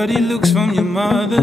Dirty looks from your mother.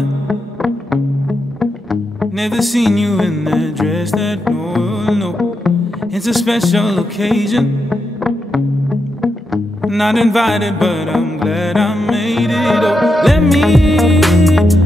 Never seen you in that dress, that no, no. It's a special occasion. Not invited, but I'm glad I made it. Oh, let me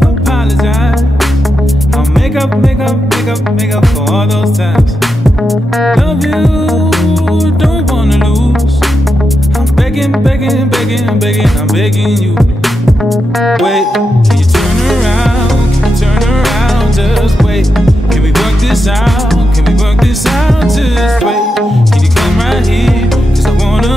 apologize. I'll make up, make up, make up, make up for all those times. Love you, don't wanna lose. I'm begging, begging, begging, begging, I'm begging you. Wait, can you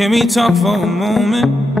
Can we talk for a moment?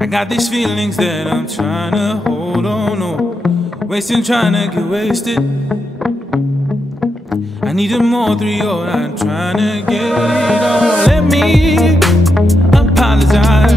I got these feelings that I'm trying to hold on. to. wasting trying to get wasted. I need needed more three or I'm trying to get it on. Let me apologize.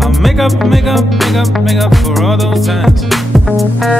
I'll make up, make up, make up, make up for all those times.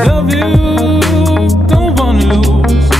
Love you, don't wanna lose.